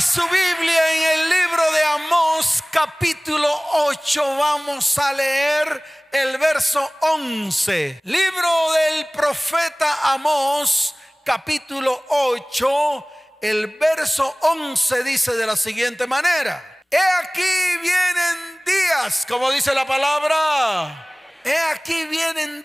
su Biblia en el libro de Amós capítulo 8 vamos a leer el verso 11. Libro del profeta Amós capítulo 8, el verso 11 dice de la siguiente manera. He aquí vienen días, como dice la palabra. He aquí vienen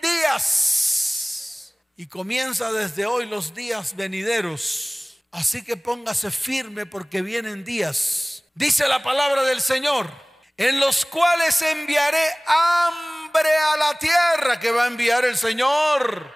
días. Y comienza desde hoy los días venideros Así que póngase firme porque vienen días. Dice la palabra del Señor, en los cuales enviaré hambre a la tierra que va a enviar el Señor.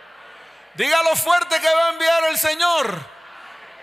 Dígalo fuerte que va a enviar el Señor.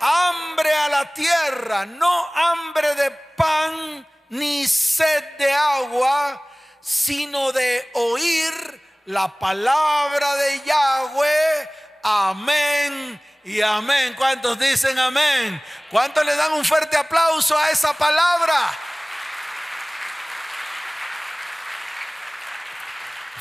Hambre a la tierra, no hambre de pan ni sed de agua, sino de oír la palabra de Yahweh. Amén y amén. ¿Cuántos dicen amén? ¿Cuántos le dan un fuerte aplauso a esa palabra?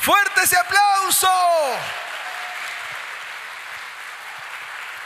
Fuerte ese aplauso.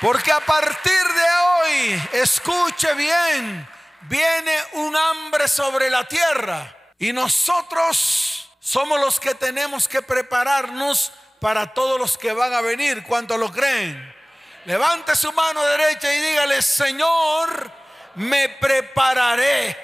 Porque a partir de hoy, escuche bien, viene un hambre sobre la tierra. Y nosotros somos los que tenemos que prepararnos para todos los que van a venir. ¿Cuántos lo creen? Levante su mano derecha y dígale, Señor, me prepararé,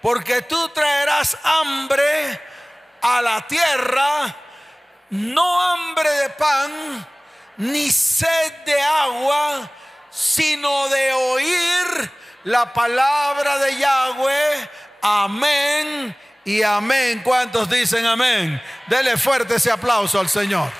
porque tú traerás hambre a la tierra, no hambre de pan, ni sed de agua, sino de oír la palabra de Yahweh. Amén y amén. ¿Cuántos dicen amén? Dele fuerte ese aplauso al Señor.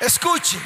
Escuche,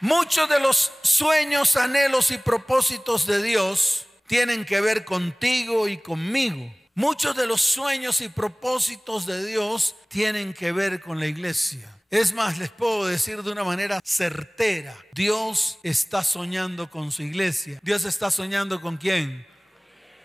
muchos de los sueños, anhelos y propósitos de Dios tienen que ver contigo y conmigo. Muchos de los sueños y propósitos de Dios tienen que ver con la iglesia. Es más, les puedo decir de una manera certera, Dios está soñando con su iglesia. Dios está soñando con quién?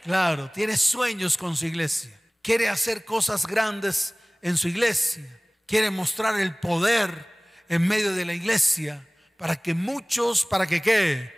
Claro, tiene sueños con su iglesia. Quiere hacer cosas grandes en su iglesia. Quiere mostrar el poder en medio de la iglesia para que muchos, para que qué,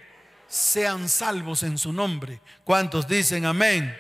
sean salvos en su nombre. ¿Cuántos dicen amén?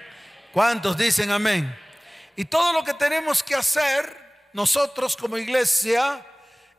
¿Cuántos dicen amén? Y todo lo que tenemos que hacer nosotros como iglesia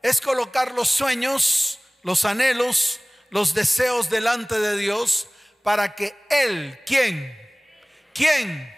es colocar los sueños, los anhelos, los deseos delante de Dios para que Él, ¿quién? ¿Quién?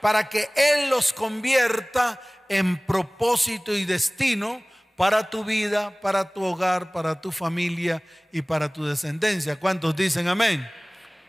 Para que Él los convierta en propósito y destino para tu vida, para tu hogar, para tu familia y para tu descendencia. ¿Cuántos dicen amén?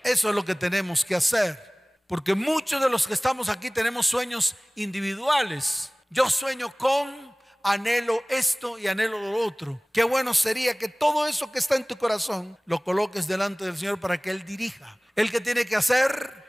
Eso es lo que tenemos que hacer. Porque muchos de los que estamos aquí tenemos sueños individuales. Yo sueño con, anhelo esto y anhelo lo otro. Qué bueno sería que todo eso que está en tu corazón lo coloques delante del Señor para que Él dirija. ¿El que tiene que hacer?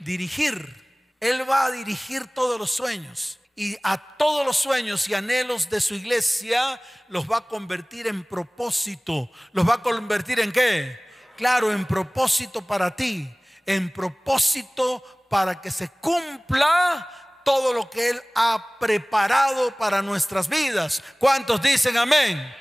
Dirigir. Él va a dirigir todos los sueños y a todos los sueños y anhelos de su iglesia los va a convertir en propósito. ¿Los va a convertir en qué? Claro, en propósito para ti, en propósito para que se cumpla todo lo que Él ha preparado para nuestras vidas. ¿Cuántos dicen amén?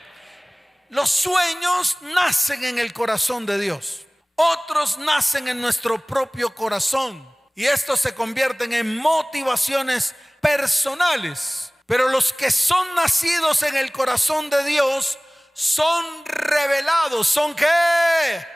Los sueños nacen en el corazón de Dios. Otros nacen en nuestro propio corazón. Y estos se convierten en motivaciones personales. Pero los que son nacidos en el corazón de Dios son revelados. ¿Son qué?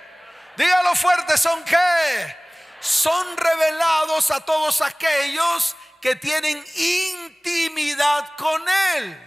Dígalo fuerte, ¿son qué? Son revelados a todos aquellos que tienen intimidad con Él.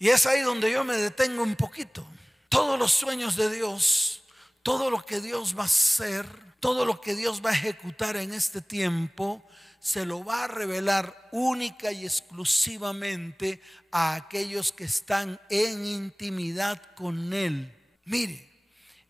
Y es ahí donde yo me detengo un poquito. Todos los sueños de Dios, todo lo que Dios va a hacer, todo lo que Dios va a ejecutar en este tiempo, se lo va a revelar única y exclusivamente a aquellos que están en intimidad con Él. Mire,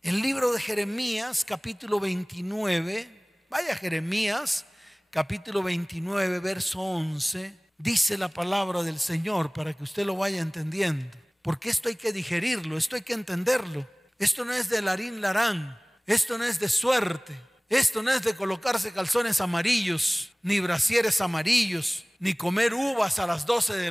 el libro de Jeremías, capítulo 29, vaya Jeremías, capítulo 29, verso 11, dice la palabra del Señor para que usted lo vaya entendiendo. Porque esto hay que digerirlo, esto hay que entenderlo. Esto no es de larín larán, esto no es de suerte. Esto no es de colocarse calzones amarillos, ni brasieres amarillos, ni comer uvas a las 12 de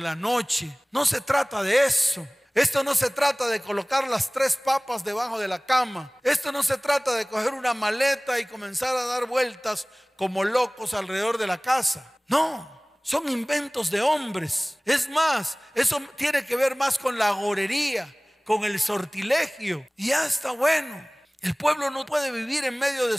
la noche. No se trata de eso. Esto no se trata de colocar las tres papas debajo de la cama. Esto no se trata de coger una maleta y comenzar a dar vueltas como locos alrededor de la casa. No, son inventos de hombres. Es más, eso tiene que ver más con la gorería, con el sortilegio. Y ya está bueno. El pueblo no puede vivir en medio de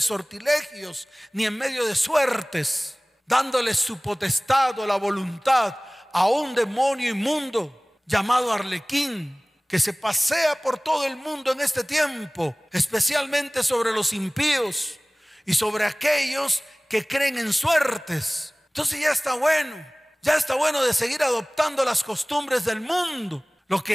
sortilegios ni en medio de suertes, dándole su potestad o la voluntad a un demonio inmundo llamado Arlequín, que se pasea por todo el mundo en este tiempo, especialmente sobre los impíos y sobre aquellos que creen en suertes. Entonces ya está bueno, ya está bueno de seguir adoptando las costumbres del mundo, lo que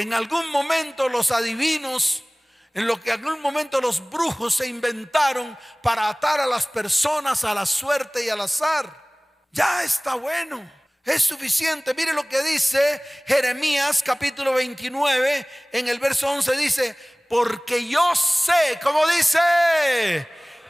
en algún momento los adivinos, en lo que en algún momento los brujos se inventaron para atar a las personas a la suerte y al azar. Ya está bueno. Es suficiente. Mire lo que dice Jeremías capítulo 29 en el verso 11 dice, porque yo sé, como dice,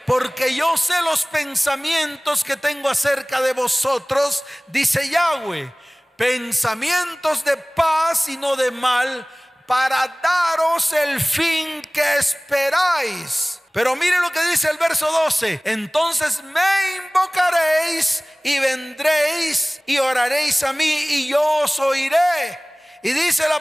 porque yo sé los pensamientos que tengo acerca de vosotros, dice Yahweh, pensamientos de paz y no de mal, para daros el fin que esperáis. Pero mire lo que dice el verso 12. Entonces me invocaréis y vendréis y oraréis a mí y yo os oiré. Y dice la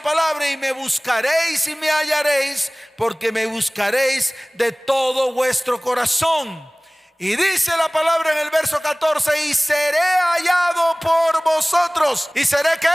palabra, y me buscaréis y me hallaréis, porque me buscaréis de todo vuestro corazón. Y dice la palabra en el verso 14, y seré hallado por vosotros. ¿Y seré qué?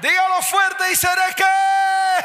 Dígalo fuerte, ¿y seré qué?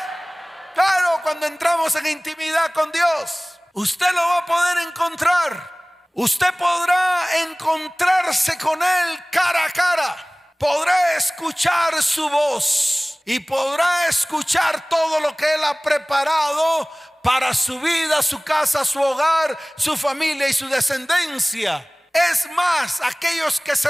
Claro, cuando entramos en intimidad con Dios, usted lo va a poder encontrar. Usted podrá encontrarse con Él cara a cara. Podrá escuchar su voz y podrá escuchar todo lo que Él ha preparado para su vida, su casa, su hogar, su familia y su descendencia. Es más, aquellos que se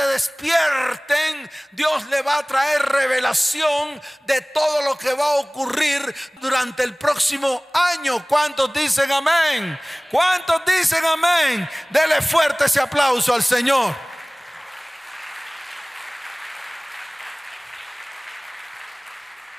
despierten, Dios le va a traer revelación de todo lo que va a ocurrir durante el próximo año. ¿Cuántos dicen amén? ¿Cuántos dicen amén? Dele fuerte ese aplauso al Señor.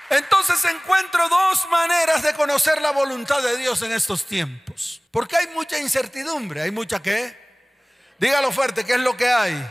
Entonces encuentro dos maneras de conocer la voluntad de Dios en estos tiempos. Porque hay mucha incertidumbre, hay mucha qué? Dígalo fuerte, ¿qué es lo que hay?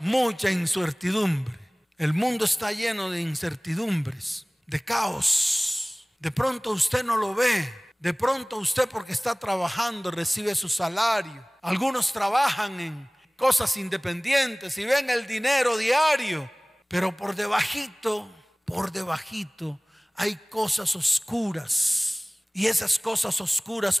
Mucha incertidumbre. El mundo está lleno de incertidumbres, de caos. De pronto usted no lo ve. De pronto usted porque está trabajando recibe su salario. Algunos trabajan en cosas independientes y ven el dinero diario. Pero por debajito, por debajito hay cosas oscuras. Y esas cosas oscuras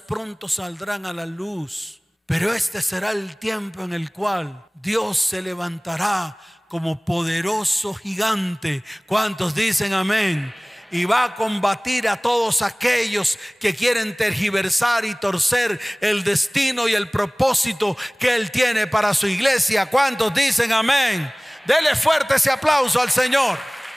pronto saldrán a la luz. Pero este será el tiempo en el cual Dios se levantará como poderoso gigante. ¿Cuántos dicen amén? Y va a combatir a todos aquellos que quieren tergiversar y torcer el destino y el propósito que Él tiene para su iglesia. ¿Cuántos dicen amén? Dele fuerte ese aplauso al Señor.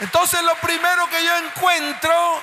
Entonces lo primero que yo encuentro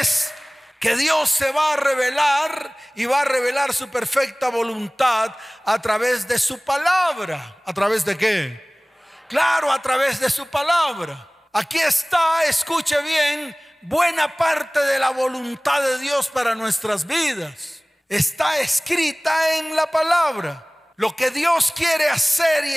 es que Dios se va a revelar y va a revelar su perfecta voluntad a través de su palabra. ¿A través de qué? Claro, a través de su palabra. Aquí está, escuche bien, buena parte de la voluntad de Dios para nuestras vidas. Está escrita en la palabra. Lo que Dios quiere hacer y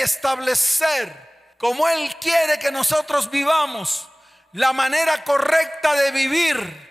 establecer, como Él quiere que nosotros vivamos, la manera correcta de vivir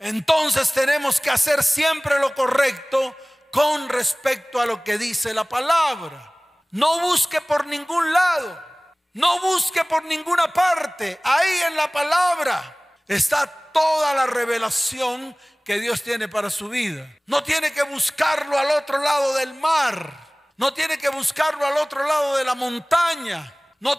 entonces tenemos que hacer siempre lo correcto con respecto a lo que dice la palabra. No busque por ningún lado, no busque por ninguna parte. Ahí en la palabra está toda la revelación que Dios tiene para su vida. No tiene que buscarlo al otro lado del mar, no tiene que buscarlo al otro lado de la montaña. No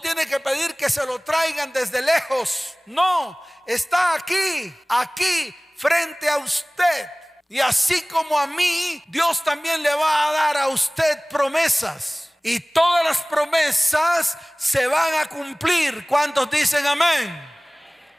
tiene que pedir que se lo traigan desde lejos. No, está aquí, aquí frente a usted. Y así como a mí, Dios también le va a dar a usted promesas. Y todas las promesas se van a cumplir. ¿Cuántos dicen amén?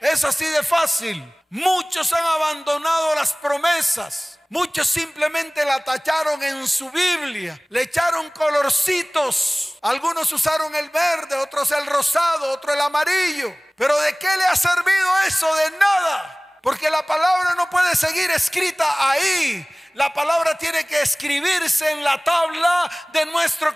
Es así de fácil. Muchos han abandonado las promesas. Muchos simplemente la tacharon en su Biblia, le echaron colorcitos. Algunos usaron el verde, otros el rosado, otro el amarillo. Pero ¿de qué le ha servido eso? De nada. Porque la palabra no puede seguir escrita ahí. La palabra tiene que escribirse en la tabla de nuestro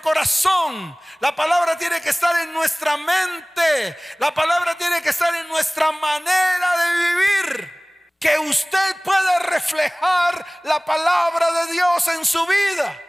corazón. La palabra tiene que estar en nuestra mente. La palabra tiene que estar en nuestra manera de vivir que usted pueda reflejar la palabra de Dios en su vida.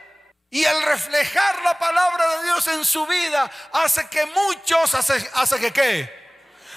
Y el reflejar la palabra de Dios en su vida hace que muchos, hace, hace que qué.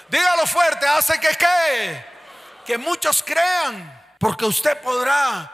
Dígalo fuerte, hace que qué. Que muchos crean. Porque usted podrá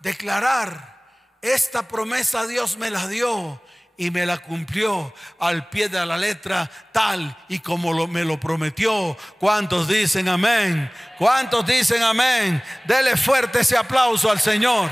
declarar, esta promesa Dios me la dio y me la cumplió al pie de la letra tal y como me lo prometió. ¿Cuántos dicen amén? ¿Cuántos dicen amén? Dele fuerte ese aplauso al Señor.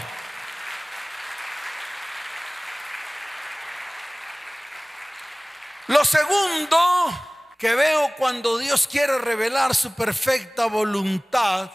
Lo segundo que veo cuando Dios quiere revelar su perfecta voluntad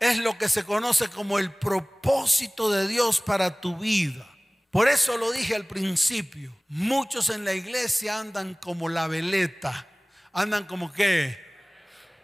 es lo que se conoce como el propósito de Dios para tu vida. Por eso lo dije al principio. Muchos en la iglesia andan como la veleta. Andan como qué?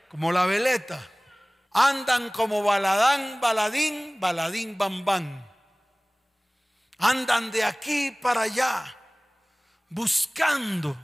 Como la veleta. Andan como baladán, baladín, baladín, bam, bam. Andan de aquí para allá, buscando.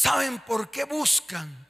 ¿Saben por qué buscan?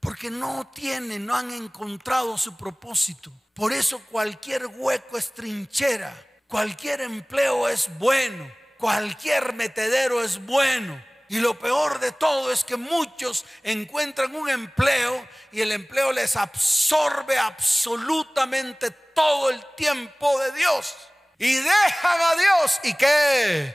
Porque no tienen, no han encontrado su propósito. Por eso cualquier hueco es trinchera Cualquier empleo es bueno, cualquier metedero es bueno. Y lo peor de todo es que muchos encuentran un empleo y el empleo les absorbe absolutamente todo el tiempo de Dios. Y dejan a Dios. ¿Y qué?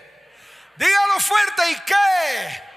Dígalo fuerte. ¿Y qué?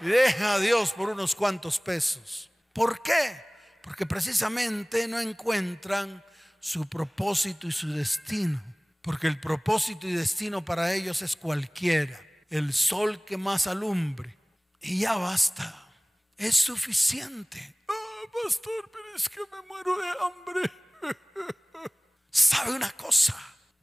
Y dejan a Dios por unos cuantos pesos. ¿Por qué? Porque precisamente no encuentran su propósito y su destino. Porque el propósito y destino para ellos es cualquiera. El sol que más alumbre. Y ya basta. Es suficiente. Ah, pastor, pero es que me muero de hambre. ¿Sabe una cosa?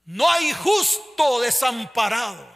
No hay justo desamparado.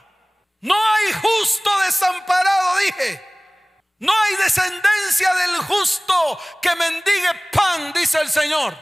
No hay justo desamparado, dije. No hay descendencia del justo que mendigue pan, dice el Señor.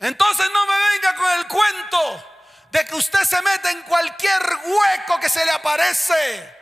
Entonces no me venga con el cuento de que usted se mete en cualquier hueco que se le aparece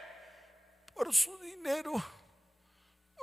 por su dinero.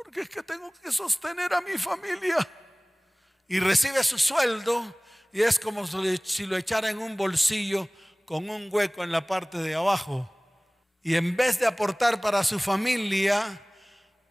Porque es que tengo que sostener a mi familia. Y recibe su sueldo y es como si lo echara en un bolsillo con un hueco en la parte de abajo. Y en vez de aportar para su familia,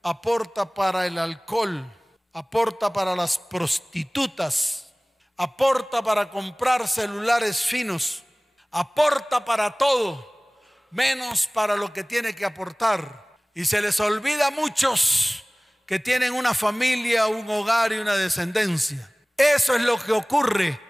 aporta para el alcohol, aporta para las prostitutas, aporta para comprar celulares finos, aporta para todo, menos para lo que tiene que aportar. Y se les olvida a muchos que tienen una familia, un hogar y una descendencia. Eso es lo que ocurre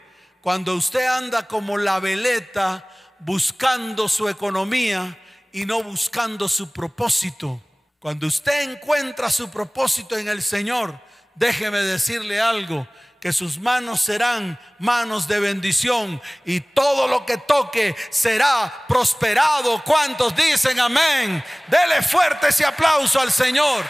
cuando usted anda como la veleta buscando su economía y no buscando su propósito. Cuando usted encuentra su propósito en el Señor, déjeme decirle algo, que sus manos serán manos de bendición y todo lo que toque será prosperado. ¿Cuántos dicen amén? Dele fuerte ese aplauso al Señor.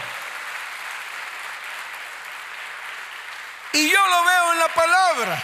Y yo lo veo en la palabra.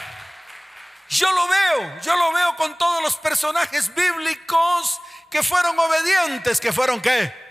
Yo lo veo, yo lo veo con todos los personajes bíblicos que fueron obedientes, que fueron qué?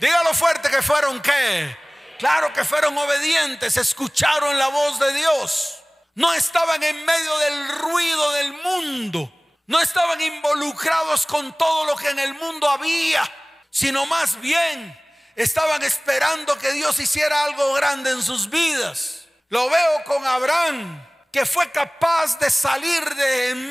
Dígalo fuerte que fueron qué? Claro que fueron obedientes, escucharon la voz de Dios. No estaban en medio del ruido del mundo. No estaban involucrados con todo lo que en el mundo había, sino más bien estaban esperando que Dios hiciera algo grande en sus vidas. Lo veo con Abraham, que fue capaz de salir de en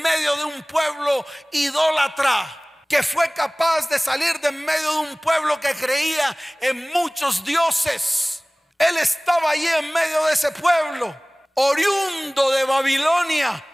medio de un pueblo idólatra que fue capaz de salir de en medio de un pueblo que creía en muchos dioses. Él estaba allí en medio de ese pueblo oriundo de Babilonia,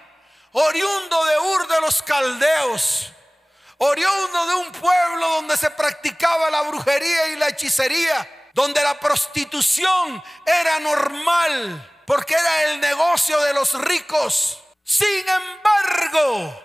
oriundo de Ur de los Caldeos, oriundo de un pueblo donde se practicaba la brujería y la hechicería, donde la prostitución era normal, porque era el negocio de los ricos. Sin embargo,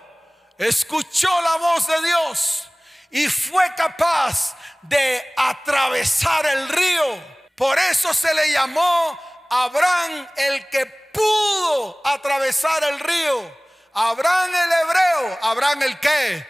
escuchó la voz de Dios y fue capaz de atravesar el río. Por eso se le llamó Abraham el que pudo atravesar el río. Abraham el hebreo, Abraham el qué.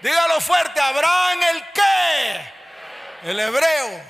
Dígalo fuerte, Abraham el qué. El hebreo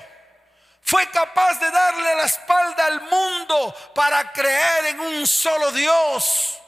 fue capaz de darle la espalda al mundo para creer en un solo Dios.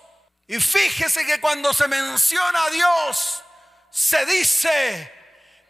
Y fíjese que cuando se menciona a Dios, se dice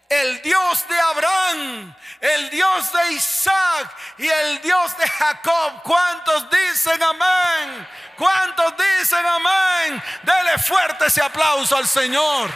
el Dios de Abraham, el Dios de Isaac y el Dios de Jacob. ¿Cuántos dicen amén? ¿Cuántos dicen amén? Dele fuerte ese aplauso al Señor.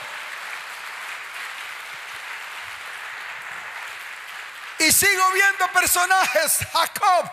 Y sigo viendo personajes. Jacob,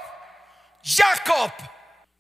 Jacob,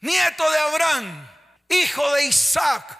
nieto de Abraham, hijo de Isaac,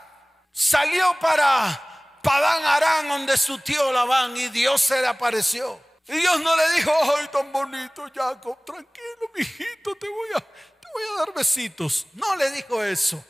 salió para Padán Arán, donde su tío Labán, y Dios se le apareció. Y Dios no le dijo, ay, tan bonito, Jacob, tranquilo, mijito, te voy a, te voy a dar besitos. No le dijo eso.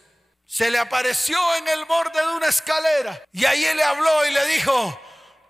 Se le apareció en el borde de una escalera. Y ahí le habló y le dijo,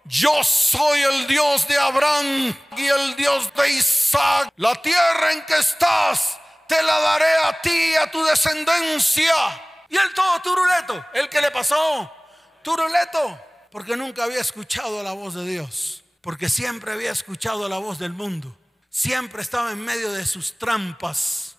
yo soy el Dios de Abraham y el Dios de Isaac. La tierra en que estás te la daré a ti y a tu descendencia. Y el todo turuleto, el que le pasó, turuleto, porque nunca había escuchado la voz de Dios, porque siempre había escuchado la voz del mundo. Siempre estaba en medio de sus trampas,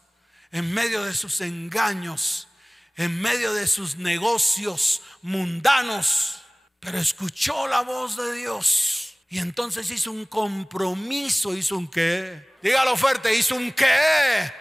en medio de sus engaños, en medio de sus negocios mundanos pero escuchó la voz de Dios. Y entonces hizo un compromiso, hizo un qué. Dígalo fuerte, hizo un qué.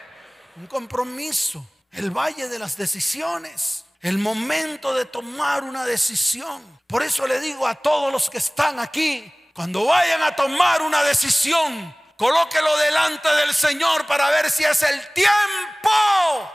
Un compromiso. El valle de las decisiones. El momento de tomar una decisión. Por eso le digo a todos los que están aquí, cuando vayan a tomar una decisión, colóquelo delante del Señor para ver si es el tiempo.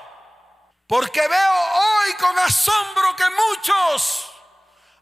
Porque veo hoy con asombro que muchos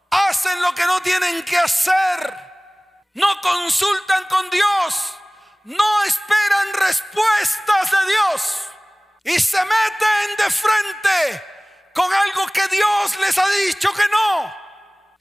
hacen lo que no tienen que hacer, no consultan con Dios, no esperan respuestas de Dios y se meten de frente con algo que Dios les ha dicho que no.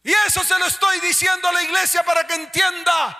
Y eso se lo estoy diciendo a la iglesia para que entienda,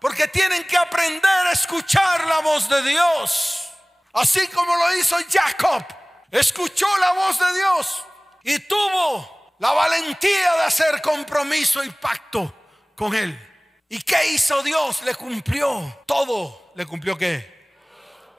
porque tienen que aprender a escuchar la voz de Dios, así como lo hizo Jacob. Escuchó la voz de Dios y tuvo la valentía de hacer compromiso y pacto con Él. ¿Y qué hizo Dios? Le cumplió todo. ¿Le cumplió qué?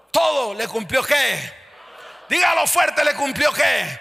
Todo. ¿Le cumplió qué? Dígalo fuerte, ¿le cumplió qué?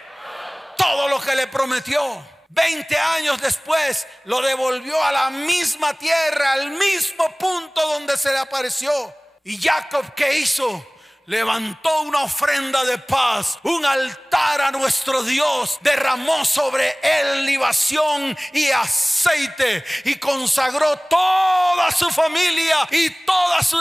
Todo lo que le prometió. Veinte años después lo devolvió a la misma tierra, al mismo punto donde se le apareció. ¿Y Jacob qué hizo? Levantó una ofrenda de paz, un altar a nuestro Dios, derramó sobre él libación y aceite y consagró toda su familia y toda su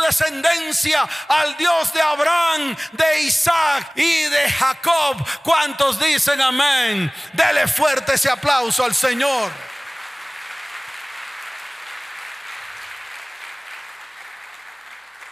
descendencia al Dios de Abraham, de Isaac y de Jacob. ¿Cuántos dicen amén? Dele fuerte ese aplauso al Señor.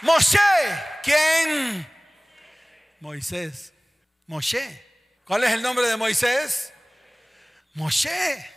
Moshe, ¿quién? Moisés. Moshe. ¿Cuál es el nombre de Moisés? Moshe.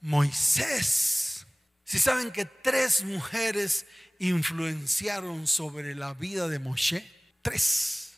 Moisés. Si saben que tres mujeres influenciaron sobre la vida de Moshe. Tres.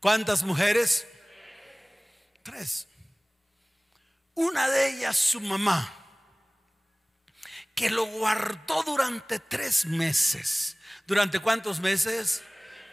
¿Cuántas mujeres? Tres. Una de ellas su mamá, que lo guardó durante tres meses. ¿Durante cuántos meses?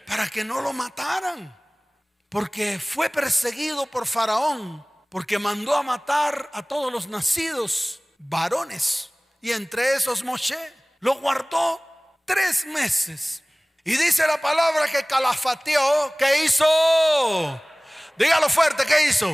Para que no lo mataran porque fue perseguido por Faraón, porque mandó a matar a todos los nacidos varones, y entre esos Moshe lo guardó tres meses. Y dice la palabra que calafateó, ¿qué hizo? Dígalo fuerte, ¿qué hizo?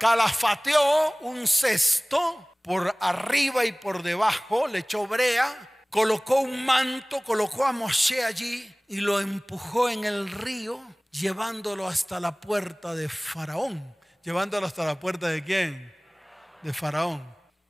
Calafateó un cesto por arriba y por debajo, le echó brea, colocó un manto, colocó a Moshe allí y lo empujó en el río llevándolo hasta la puerta de Faraón. Llevándolo hasta la puerta de quién? De Faraón.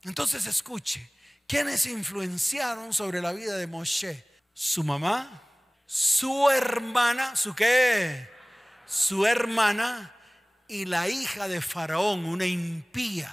Entonces escuche, ¿quiénes influenciaron sobre la vida de Moshe? Su mamá, su hermana, ¿su qué? Su hermana y la hija de Faraón, una impía.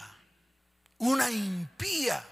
Una impía.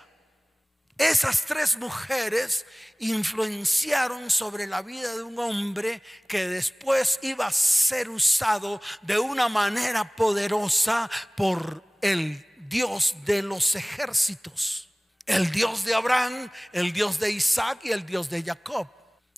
Esas tres mujeres influenciaron sobre la vida de un hombre que después iba a ser usado de una manera poderosa por el Dios de los ejércitos. El Dios de Abraham, el Dios de Isaac y el Dios de Jacob.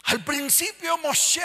Al principio Moshe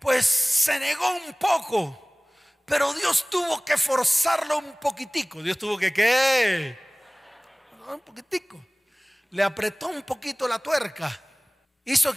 pues se negó un poco, pero Dios tuvo que forzarlo un poquitico. Dios tuvo que qué? Un poquitico. Le apretó un poquito la tuerca. Hizo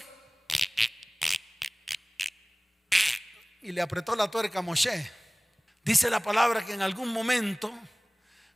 y le apretó la tuerca a Moshe. Dice la palabra que en algún momento,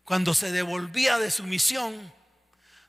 cuando se devolvía de su misión,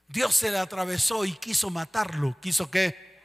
Dios se le atravesó y quiso matarlo. ¿Quiso qué?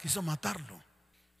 Quiso matarlo.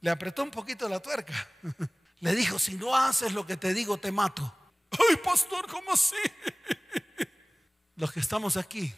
Le apretó un poquito la tuerca. Le dijo, si no haces lo que te digo, te mato. Ay, pastor, ¿cómo así? Los que estamos aquí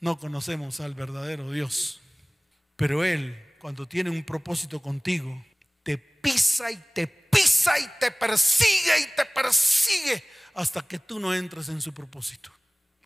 no conocemos al verdadero Dios. Pero Él, cuando tiene un propósito contigo, te pisa y te pisa y te persigue y te persigue hasta que tú no entres en su propósito.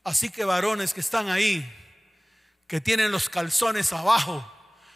Así que varones que están ahí, que tienen los calzones abajo,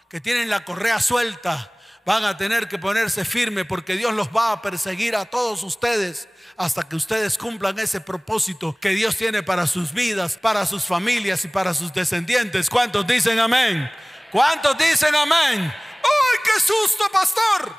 que tienen la correa suelta, van a tener que ponerse firme porque Dios los va a perseguir a todos ustedes hasta que ustedes cumplan ese propósito que Dios tiene para sus vidas, para sus familias y para sus descendientes. ¿Cuántos dicen amén? ¿Cuántos dicen amén? ¡Ay, qué susto, pastor!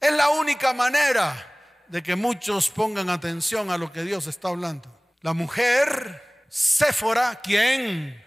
Es la única manera de que muchos pongan atención a lo que Dios está hablando. La mujer, Séfora, ¿quién?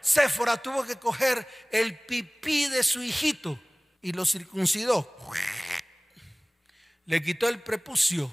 Séfora tuvo que coger el pipí de su hijito y lo circuncidó. Le quitó el prepucio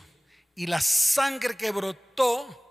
y la sangre que brotó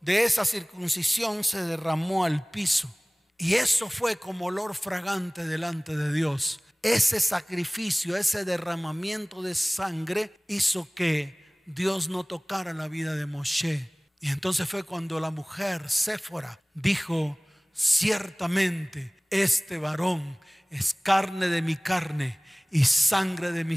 de esa circuncisión se derramó al piso. Y eso fue como olor fragante delante de Dios. Ese sacrificio, ese derramamiento de sangre hizo que Dios no tocara la vida de Moshe. Y entonces fue cuando la mujer, Séfora, dijo, ciertamente este varón es carne de mi carne y sangre de mi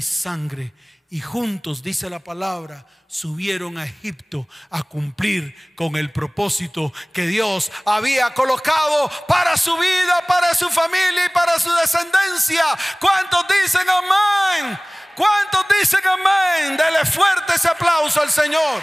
sangre. Y juntos, dice la palabra, subieron a Egipto a cumplir con el propósito que Dios había colocado para su vida, para su familia y para su descendencia. ¿Cuántos dicen amén? ¿Cuántos dicen amén? Dele fuerte ese aplauso al Señor.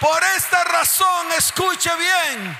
Por esta razón, escuche bien,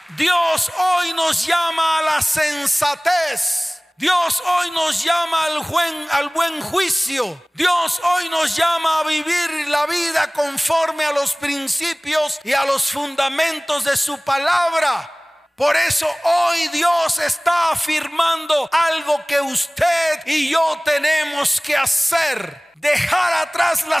Dios hoy nos llama a la sensatez. Dios hoy nos llama al buen, juicio. Dios hoy nos llama a vivir la vida conforme a los principios y a los fundamentos de su palabra. Por eso hoy Dios está afirmando algo que usted y yo tenemos que hacer. Dejar atrás la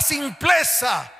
simpleza,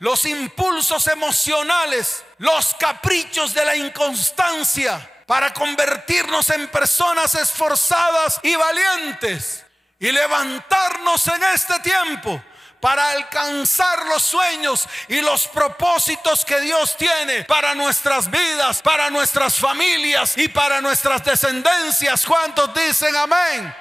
los impulsos emocionales, los caprichos de la inconstancia para convertirnos en personas esforzadas y valientes y levantarnos en este tiempo para alcanzar los sueños y los propósitos que Dios tiene para nuestras vidas, para nuestras familias y para nuestras descendencias. ¿Cuántos dicen amén?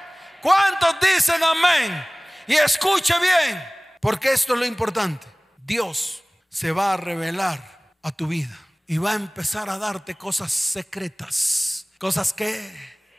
¿Cuántos dicen amén? Y escuche bien, porque esto es lo importante. Dios se va a revelar a tu vida y va a empezar a darte cosas secretas. Cosas que,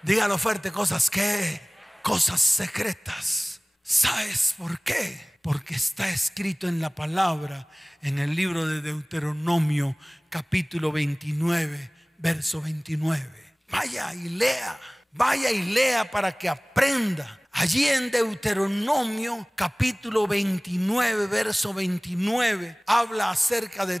dígalo fuerte, cosas que, cosas secretas. ¿Sabes por qué? Porque está escrito en la palabra, en el libro de Deuteronomio, capítulo 29, verso 29. Vaya y lea, vaya y lea para que aprenda Allí en Deuteronomio capítulo 29, verso 29, habla acerca de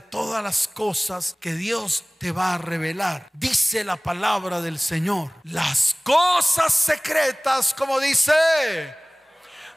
todas las cosas que Dios te va a revelar. Dice la palabra del Señor, las cosas secretas, como dice,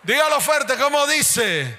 dígalo fuerte, como dice,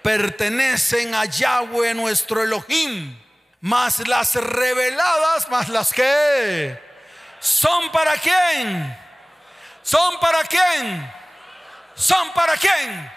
pertenecen a Yahweh nuestro Elohim, más las reveladas, más las que son para quién ¿Son para quién? ¿Son para quién?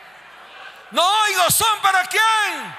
No oigo, ¿son para quién?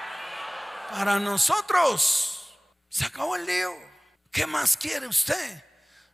Para nosotros. Se acabó el lío. ¿Qué más quiere usted?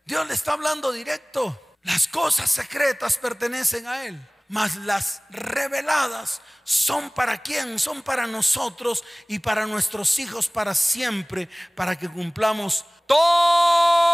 Dios le está hablando directo. Las cosas secretas pertenecen a Él. mas las reveladas son para quién, son para nosotros y para nuestros hijos para siempre, para que cumplamos todas.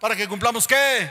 ¿Para que cumplamos qué?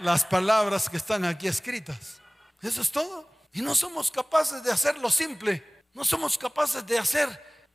Las palabras que están aquí escritas. Eso es todo. Y no somos capaces de hacer lo simple. No somos capaces de hacer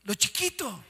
lo chiquito.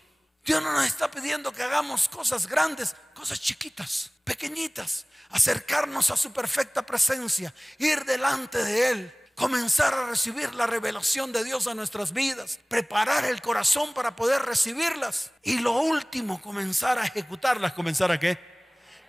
Dios no nos está pidiendo que hagamos cosas grandes, cosas chiquitas, pequeñitas. Acercarnos a su perfecta presencia, ir delante de Él, comenzar a recibir la revelación de Dios a nuestras vidas, preparar el corazón para poder recibirlas. Y lo último, comenzar a ejecutarlas. ¿Comenzar a qué?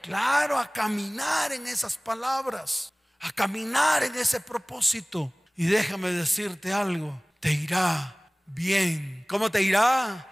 Claro, a caminar en esas palabras, a caminar en ese propósito. Y déjame decirte algo, te irá bien. ¿Cómo te irá?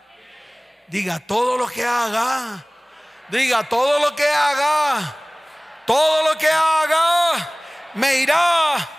Diga todo lo que haga. Diga todo lo que haga. Todo lo que haga me irá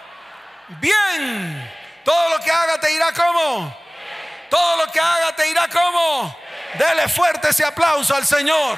bien. Todo lo que haga te irá como. Todo lo que haga te irá como. Dele fuerte ese aplauso al Señor.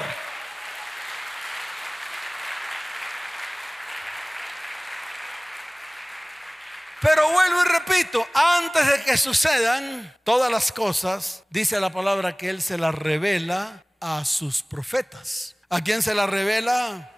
Pero vuelvo y repito, antes de que sucedan todas las cosas, dice la palabra que Él se las revela a sus profetas. ¿A quién se las revela?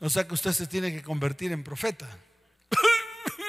O sea que usted se tiene que convertir en profeta.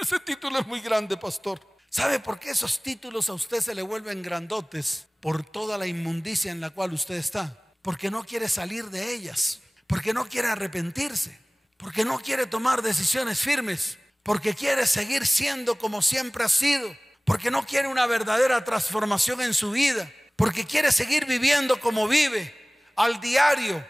Ese título es muy grande, pastor. ¿Sabe por qué esos títulos a usted se le vuelven grandotes? Por toda la inmundicia en la cual usted está. Porque no quiere salir de ellas. Porque no quiere arrepentirse. Porque no quiere tomar decisiones firmes porque quiere seguir siendo como siempre ha sido, porque no quiere una verdadera transformación en su vida, porque quiere seguir viviendo como vive, al diario,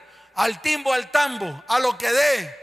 al timbo, al tambo, a lo que dé.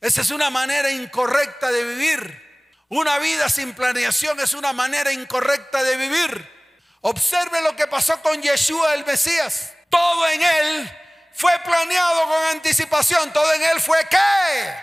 Esa es una manera incorrecta de vivir. Una vida sin planeación es una manera incorrecta de vivir. Observe lo que pasó con Yeshua el Mesías. Todo en él fue planeado con anticipación. Todo en él fue qué?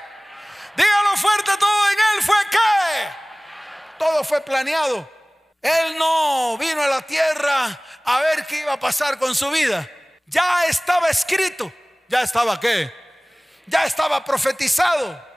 Dígalo fuerte, todo en él fue qué? Todo fue planeado. Él no vino a la tierra a ver qué iba a pasar con su vida. Ya estaba escrito. Ya estaba qué? Ya estaba profetizado.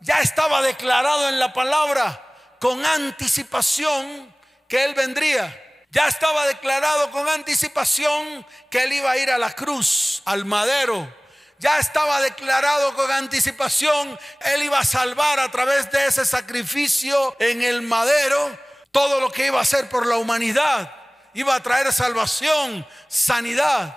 Ya estaba declarado en la palabra con anticipación que él vendría. Ya estaba declarado con anticipación que él iba a ir a la cruz, al madero, ya estaba declarado con anticipación, Él iba a salvar a través de ese sacrificio en el madero todo lo que iba a hacer por la humanidad. Iba a traer salvación, sanidad,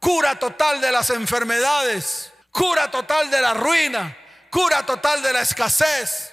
cura total de las enfermedades, cura total de la ruina, cura total de la escasez.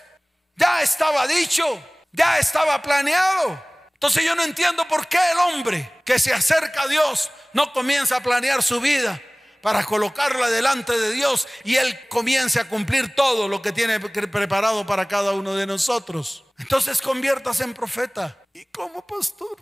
Ya estaba dicho, ya estaba planeado. Entonces yo no entiendo por qué el hombre que se acerca a Dios no comienza a planear su vida para colocarla delante de Dios y Él comience a cumplir todo lo que tiene preparado para cada uno de nosotros. Entonces conviértase en profeta. ¿Y como pastor?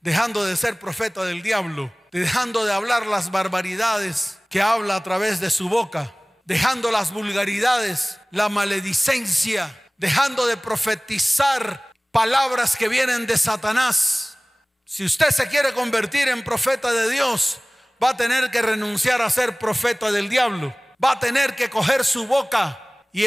Dejando de ser profeta del diablo, dejando de hablar las barbaridades que habla a través de su boca, dejando las vulgaridades, la maledicencia, dejando de profetizar palabras que vienen de Satanás. Si usted se quiere convertir en profeta de Dios, va a tener que renunciar a ser profeta del diablo. Va a tener que coger su boca y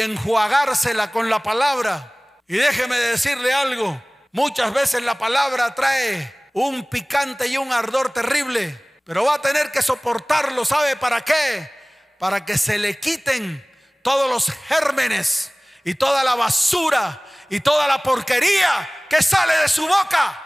enjuagársela con la palabra. Y déjeme decirle algo, muchas veces la palabra trae un picante y un ardor terrible, pero va a tener que soportarlo, ¿sabe para qué? Para que se le quiten todos los gérmenes y toda la basura y toda la porquería que sale de su boca.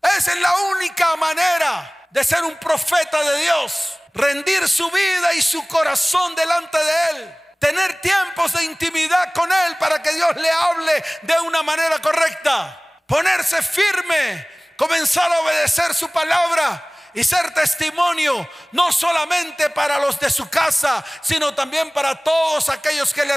Esa es la única manera de ser un profeta de Dios, rendir su vida y su corazón delante de Él, tener tiempos de intimidad con Él para que Dios le hable de una manera correcta, ponerse firme, comenzar a obedecer su palabra y ser testimonio no solamente para los de su casa, sino también para todos aquellos que le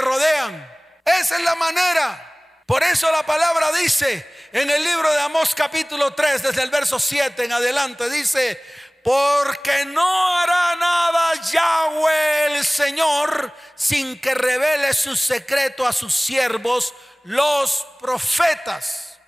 rodean. Esa es la manera. Por eso la palabra dice en el libro de Amós capítulo 3, desde el verso 7 en adelante, dice, porque no hará nada Yahweh el Señor sin que revele su secreto a sus siervos, los profetas.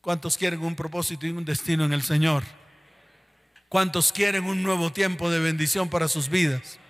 ¿Cuántos quieren un propósito y un destino en el Señor? ¿Cuántos quieren un nuevo tiempo de bendición para sus vidas?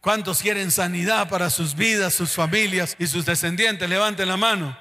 ¿Cuántos quieren sanidad para sus vidas, sus familias y sus descendientes? Levanten la mano.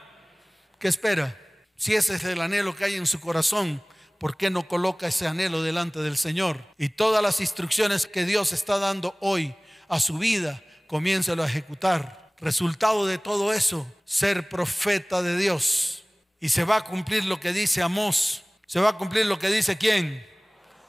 ¿Qué espera? Si ese es el anhelo que hay en su corazón, ¿por qué no coloca ese anhelo delante del Señor? Y todas las instrucciones que Dios está dando hoy a su vida, comiéncelo a ejecutar. Resultado de todo eso, ser profeta de Dios. Y se va a cumplir lo que dice Amós. Se va a cumplir lo que dice quién?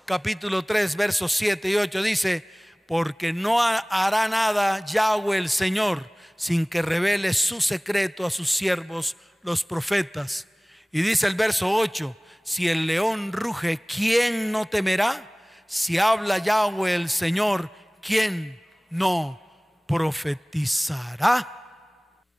Capítulo 3, versos 7 y 8 dice, porque no hará nada Yahweh el Señor sin que revele su secreto a sus siervos los profetas. Y dice el verso 8, si el león ruge, ¿quién no temerá? Si habla Yahweh el Señor, ¿quién no profetizará?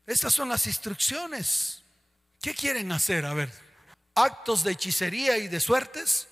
Estas son las instrucciones. ¿Qué quieren hacer? A ver, actos de hechicería y de suertes.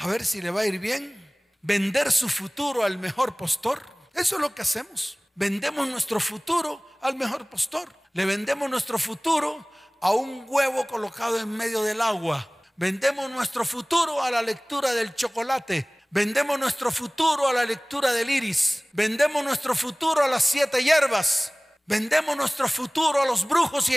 A ver si le va a ir bien. Vender su futuro al mejor postor. Eso es lo que hacemos. Vendemos nuestro futuro al mejor postor. Le vendemos nuestro futuro a un huevo colocado en medio del agua. Vendemos nuestro futuro a la lectura del chocolate. Vendemos nuestro futuro a la lectura del iris. Vendemos nuestro futuro a las siete hierbas. Vendemos nuestro futuro a los brujos y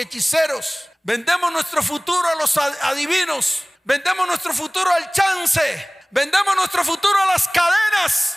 hechiceros. Vendemos nuestro futuro a los adivinos. Vendemos nuestro futuro al chance. Vendemos nuestro futuro a las cadenas.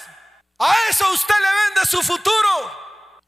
A eso usted le vende su futuro.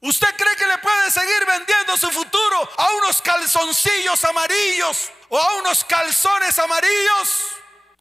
¿Usted cree que le puede seguir vendiendo su futuro a unos calzoncillos amarillos o a unos calzones amarillos?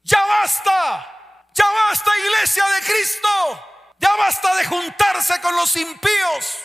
Ya basta, ya basta iglesia de Cristo, ya basta de juntarse con los impíos,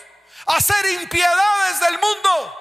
hacer impiedades del mundo.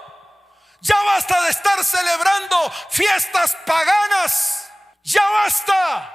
Ya basta de estar celebrando fiestas paganas. Ya basta.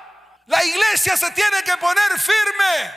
La iglesia se tiene que poner firme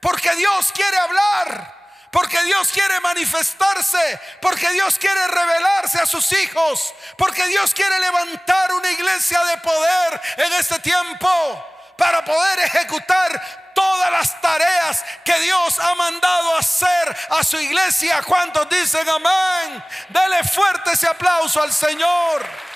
porque Dios quiere hablar porque Dios quiere manifestarse, porque Dios quiere revelarse a sus hijos, porque Dios quiere levantar una iglesia de poder en este tiempo para poder ejecutar todas las tareas que Dios ha mandado hacer a su iglesia. ¿Cuántos dicen amén? Dele fuerte ese aplauso al Señor.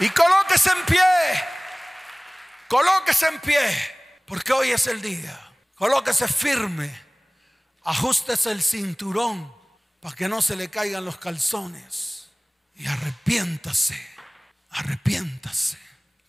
Y colóquese en pie. Colóquese en pie. Porque hoy es el día Colóquese firme. Ajustese el cinturón para que no se le caigan los calzones. Y arrepiéntase. Arrepiéntase.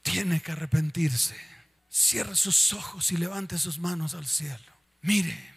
Tiene que arrepentirse. Cierre sus ojos y levante sus manos al cielo. Mire.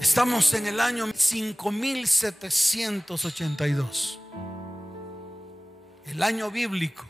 Estamos en el año 5782. El año bíblico.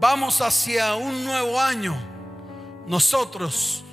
vamos hacia un nuevo año. Nosotros,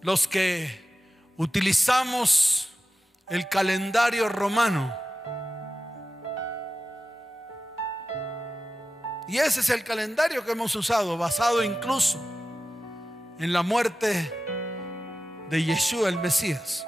los que utilizamos el calendario romano, y ese es el calendario que hemos usado, basado incluso en la muerte de Yeshua el Mesías.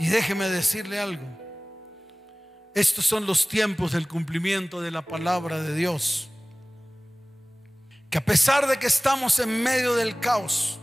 Y déjeme decirle algo. Estos son los tiempos del cumplimiento de la palabra de Dios. Que a pesar de que estamos en medio del caos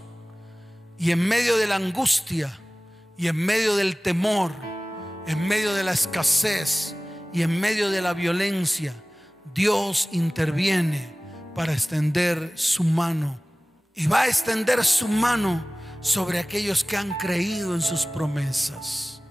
y en medio de la angustia y en medio del temor, en medio de la escasez y en medio de la violencia, Dios interviene para extender su mano. Y va a extender su mano sobre aquellos que han creído en sus promesas.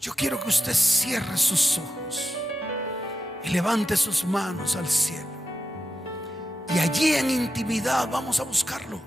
Yo quiero que usted cierre sus ojos y levante sus manos al cielo. Y allí en intimidad vamos a buscarlo.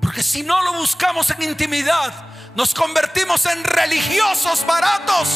Porque si no lo buscamos en intimidad, nos convertimos en religiosos baratos,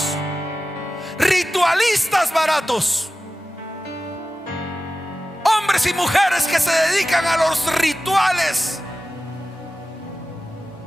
ritualistas baratos. Hombres y mujeres que se dedican a los rituales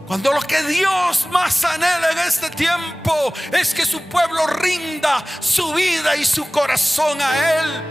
cuando lo que Dios más anhela en este tiempo es que su pueblo rinda su vida y su corazón a Él.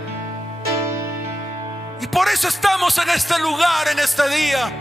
Y por eso estamos en este lugar, en este día.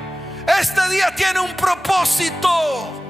Este día tiene un propósito.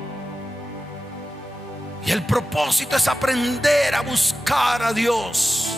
Y el propósito es aprender a buscar a Dios.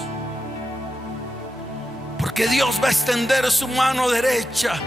Porque Dios va a extender su mano derecha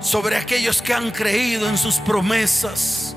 sobre aquellos que han creído en sus promesas.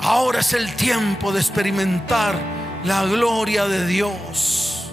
Ahora es el tiempo de experimentar la gloria de Dios.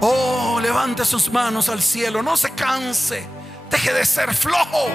Oh, levante sus manos al cielo, no se canse, deje de ser flojo,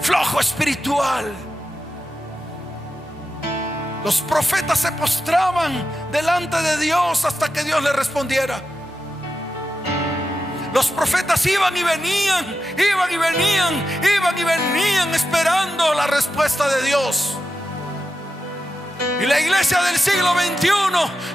flojo espiritual. Los profetas se postraban delante de Dios hasta que Dios le respondiera. Los profetas iban y venían, iban y venían, iban y venían esperando la respuesta de Dios. Y la iglesia del siglo XXI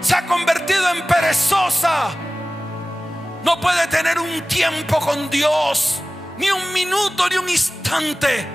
se ha convertido en perezosa. No puede tener un tiempo con Dios, ni un minuto, ni un instante.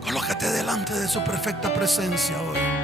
Colócate delante de su perfecta presencia hoy.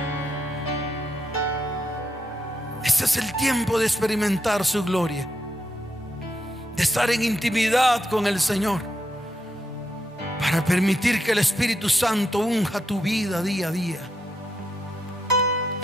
Este es el tiempo de experimentar su gloria, de estar en intimidad con el Señor, para permitir que el Espíritu Santo unja tu vida día a día.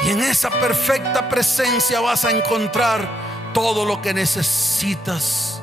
Y en esa perfecta presencia vas a encontrar todo lo que necesitas.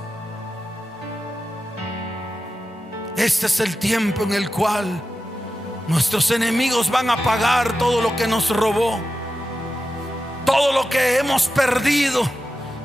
Este es el tiempo en el cual nuestros enemigos van a pagar todo lo que nos robó. Todo lo que hemos perdido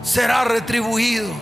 será retribuido.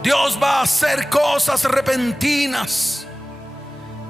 Dios va a hacer cosas repentinas.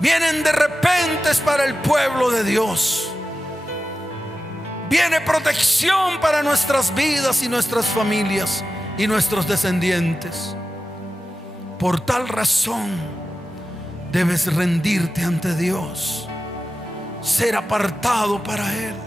Vienen de repente para el pueblo de Dios. Viene protección para nuestras vidas y nuestras familias y nuestros descendientes. Por tal razón debes rendirte ante Dios, ser apartado para Él.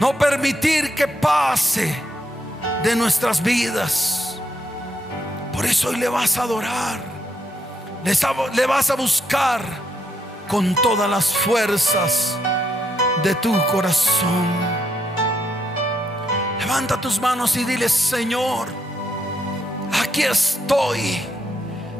No permitir que pase de nuestras vidas. Por eso hoy le vas a adorar. Le vas a buscar con todas las fuerzas de tu corazón. Levanta tus manos y dile, Señor, aquí estoy,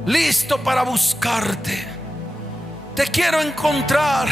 listo para buscarte. Te quiero encontrar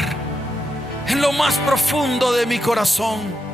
en lo más profundo de mi corazón.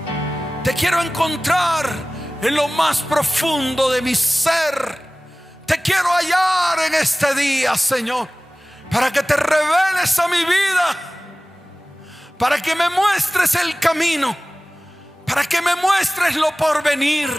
Te quiero encontrar en lo más profundo de mi ser. Te quiero hallar en este día, Señor, para que te reveles a mi vida, para que me muestres el camino, para que me muestres lo por venir,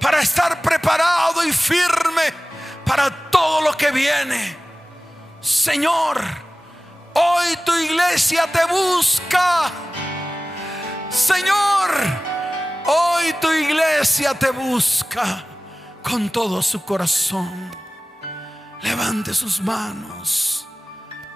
para estar preparado y firme para todo lo que viene. Señor, hoy tu iglesia te busca. Señor, Hoy tu iglesia te busca con todo su corazón. Levante sus manos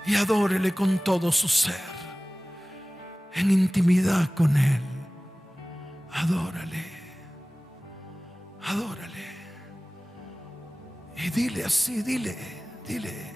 y adórele con todo su ser. En intimidad con Él. Adórale. Adórale. Y dile así, dile, dile.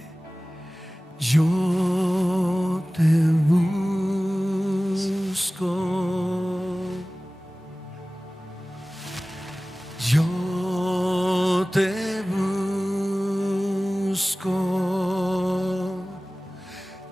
Yo te busco. Yo te busco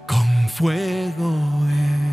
con fuego en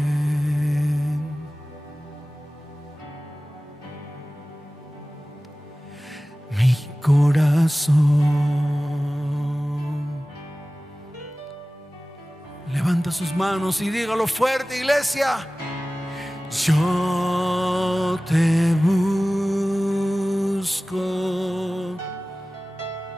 mi corazón. Levanta sus manos y dígalo fuerte, iglesia. Yo te busco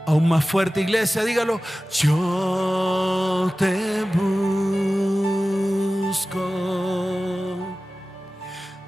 Aún más fuerte, iglesia, dígalo. Yo te busco.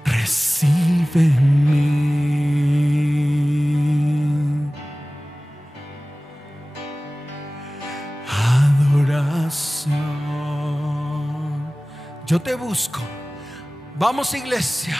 Recibe mi adoración. Yo te busco. Vamos, iglesia.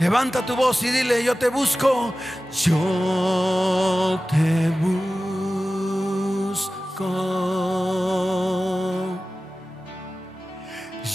Levanta tu voz y dile, yo te busco, yo te busco.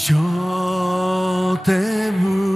Yo te busco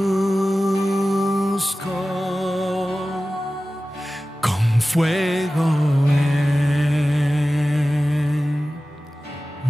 con fuego en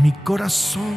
mi corazón,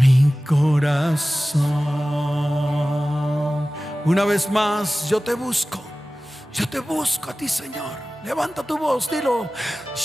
mi corazón. Una vez más, yo te busco. Yo te busco a ti, Señor. Levanta tu voz, dilo.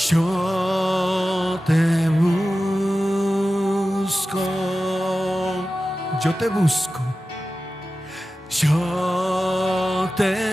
Yo te busco. Yo te busco. Yo te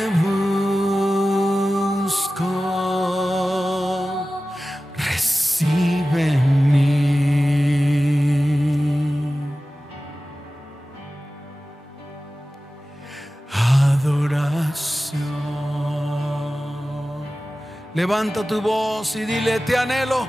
Levanta tu voz y dile, te anhelo.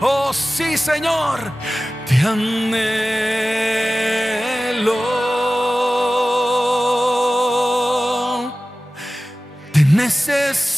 Oh sí, Señor, te anhelo. Te necesito.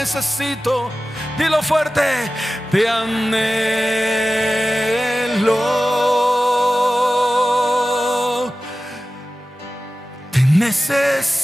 Necesito. Dilo fuerte, te anhelo. Te necesito.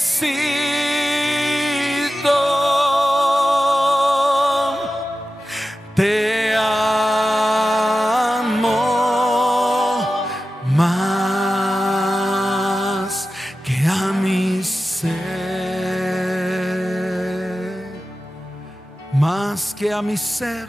Mi ser,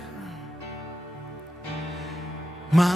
más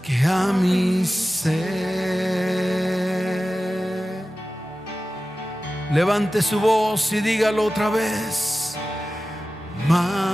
que a mi ser. Levante su voz y dígalo otra vez. Más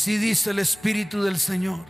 así dice el Espíritu del Señor.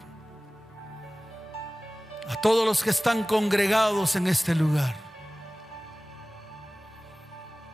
A todos los que están congregados en este lugar.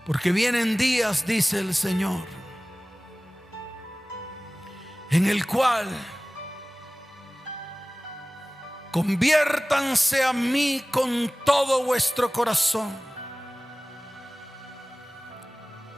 Porque vienen días, dice el Señor, en el cual conviértanse a mí con todo vuestro corazón.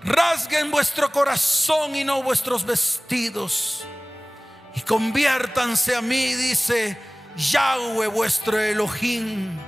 Rasguen vuestro corazón y no vuestros vestidos. Y conviértanse a mí, dice Yahweh vuestro Elohim.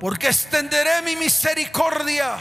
Porque extenderé mi misericordia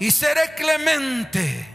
y seré clemente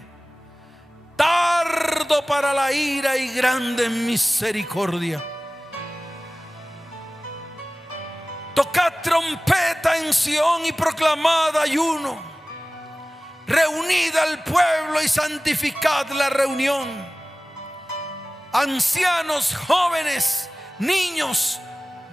tardo para la ira y grande en misericordia. Tocad trompeta en Sión y proclamad ayuno. Reunid al pueblo y santificad la reunión. Ancianos, jóvenes, niños,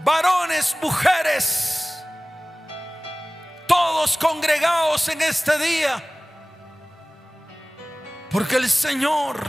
varones, mujeres, todos congregados en este día porque el Señor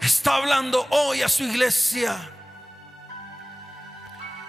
está hablando hoy a su iglesia.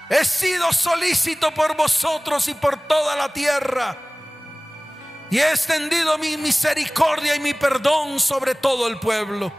He sido solícito por vosotros y por toda la tierra. Y he extendido mi misericordia y mi perdón sobre todo el pueblo.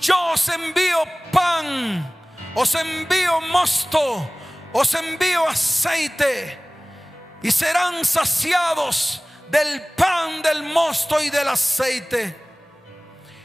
Yo os envío pan, os envío mosto, os envío aceite y serán saciados del pan, del mosto y del aceite.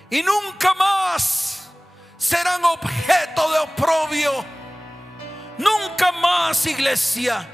Y nunca más serán objeto de oprobio. Nunca más, iglesia.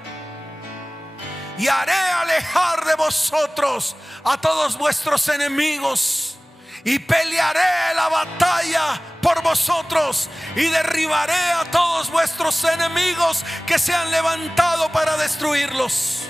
Y haré alejar de vosotros a todos vuestros enemigos. Y pelearé la batalla por vosotros. Y derribaré a todos vuestros enemigos que se han levantado para destruirlos.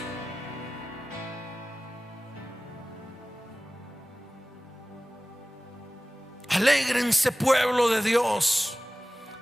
Alégrense pueblo de Dios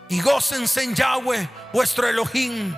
y gócense en Yahweh vuestro Elohim,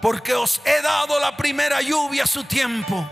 porque os he dado la primera lluvia a su tiempo.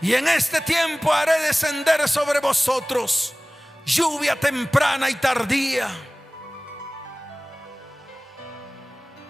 Y en este tiempo haré descender sobre vosotros lluvia temprana y tardía.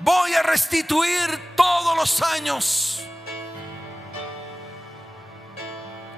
Voy a restituir todos los años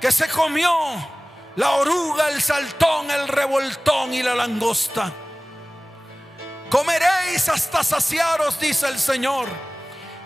que se comió la oruga, el saltón, el revoltón y la langosta. Comeréis hasta saciaros, dice el Señor,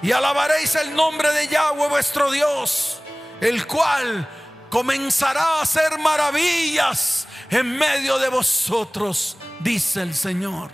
y alabaréis el nombre de Yahweh vuestro Dios, el cual comenzará a hacer maravillas en medio de vosotros, dice el Señor.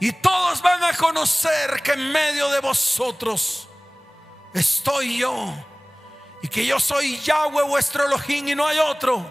Y todos van a conocer que en medio de vosotros estoy yo. Y que yo soy Yahweh vuestro Elohim y no hay otro.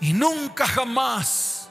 Y nunca jamás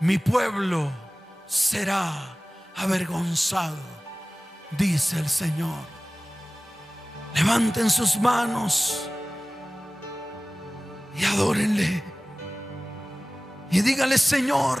mi pueblo será avergonzado, dice el Señor. Levanten sus manos y adórenle. Y dígale, Señor,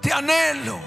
te anhelo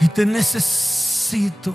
y te necesito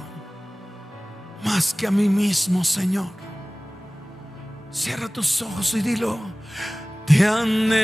más que a mí mismo, Señor. Cierra tus ojos y dilo, te anhelo,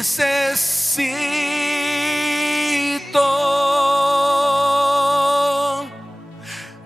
necesito,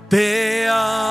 te amo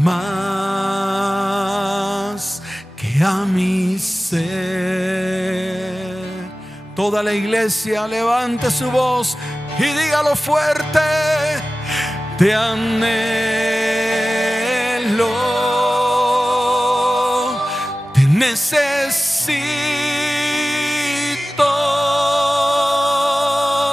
más que a mi ser. Toda la iglesia levante su voz y dígalo fuerte, te anhelo,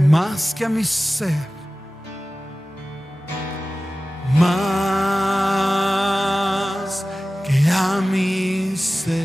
más que a mi ser, más que a mi ser.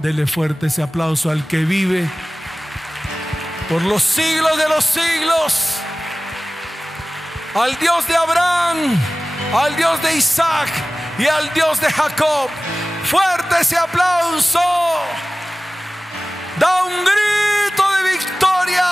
Dele fuerte ese aplauso al que vive por los siglos de los siglos, al Dios de Abraham, al Dios de Isaac y al Dios de Jacob. Fuerte ese aplauso. Da un grito de victoria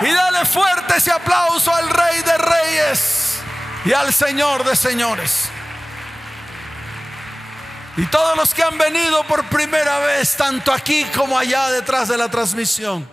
y dale fuerte ese aplauso al Rey de Reyes y al Señor de Señores. Y todos los que han venido por primera vez, tanto aquí como allá detrás de la transmisión,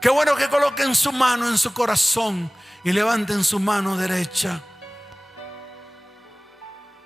qué bueno que coloquen su mano en su corazón y levanten su mano derecha.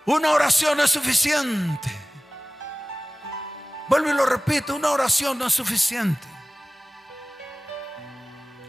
Una oración no es suficiente. Vuelvo y lo repito, una oración no es suficiente.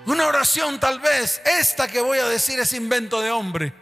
Una oración tal vez, esta que voy a decir es invento de hombre,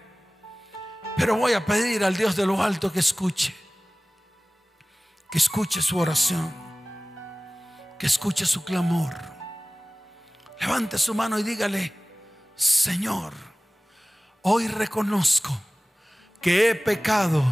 pero voy a pedir al Dios de lo alto que escuche, que escuche su oración, que escuche su clamor. Levante su mano y dígale, Señor, hoy reconozco que he pecado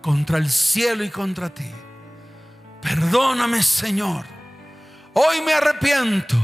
contra el cielo y contra ti. Perdóname, Señor. Hoy me arrepiento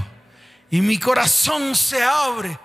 y mi corazón se abre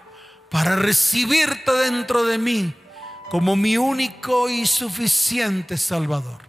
para recibirte dentro de mí como mi único y suficiente Salvador.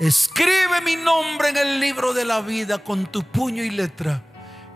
Escribe mi nombre en el libro de la vida con tu puño y letra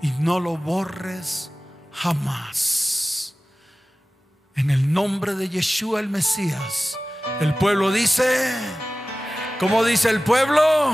y no lo borres jamás. En el nombre de Yeshua el Mesías, el pueblo dice, como dice el pueblo,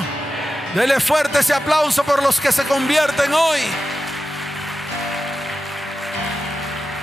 dele fuerte ese aplauso por los que se convierten hoy.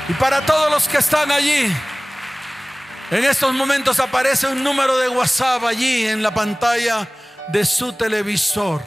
Y para todos los que están allí, en estos momentos aparece un número de WhatsApp allí en la pantalla de su televisor.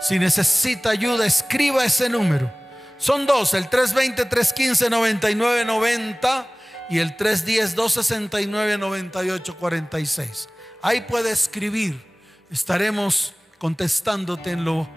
Si necesita ayuda, escriba ese número. Son dos, el 320-315-9990 y el 310-269-9846. Ahí puede escribir. Estaremos contestándote en, lo,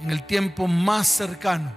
en el tiempo más cercano.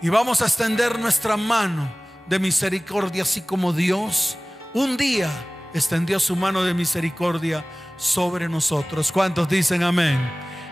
Y vamos a extender nuestra mano de misericordia, así como Dios un día extendió su mano de misericordia sobre nosotros. ¿Cuántos dicen amén?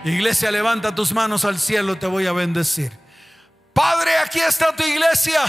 Iglesia, levanta tus manos al cielo, te voy a bendecir. Padre, aquí está tu iglesia.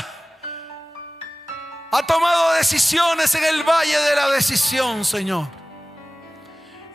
Ha tomado decisiones en el valle de la decisión, Señor.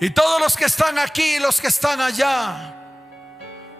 Y todos los que están aquí, los que están allá,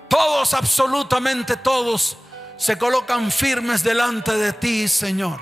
todos, absolutamente todos, se colocan firmes delante de ti, Señor,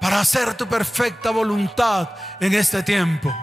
para hacer tu perfecta voluntad en este tiempo.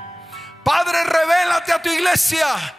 Padre, revélate a tu iglesia.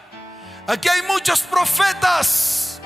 Aquí hay muchos profetas,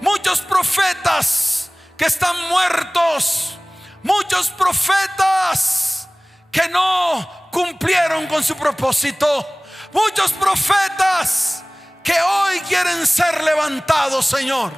muchos profetas que están muertos, muchos profetas que no cumplieron con su propósito, muchos profetas que hoy quieren ser levantados, Señor.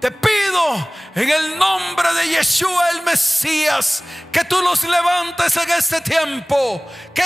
Te pido en el nombre de Yeshua el Mesías que tú los levantes en este tiempo, que,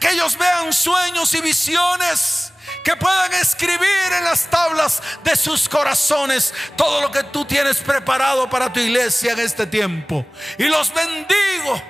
que ellos vean sueños y visiones, que puedan escribir en las tablas de sus corazones todo lo que tú tienes preparado para tu iglesia en este tiempo. Y los bendigo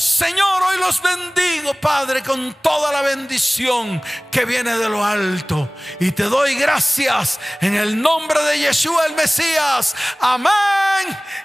Señor, hoy los bendigo, Padre, con toda la bendición que viene de lo alto. Y te doy gracias en el nombre de Yeshua el Mesías. Amén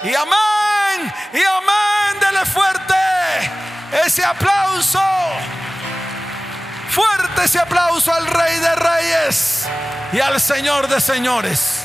y amén y amén. Dele fuerte ese aplauso. Fuerte ese aplauso al Rey de Reyes y al Señor de Señores.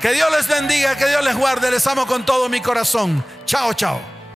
Que Dios les bendiga, que Dios les guarde. Les amo con todo mi corazón. Chao, chao.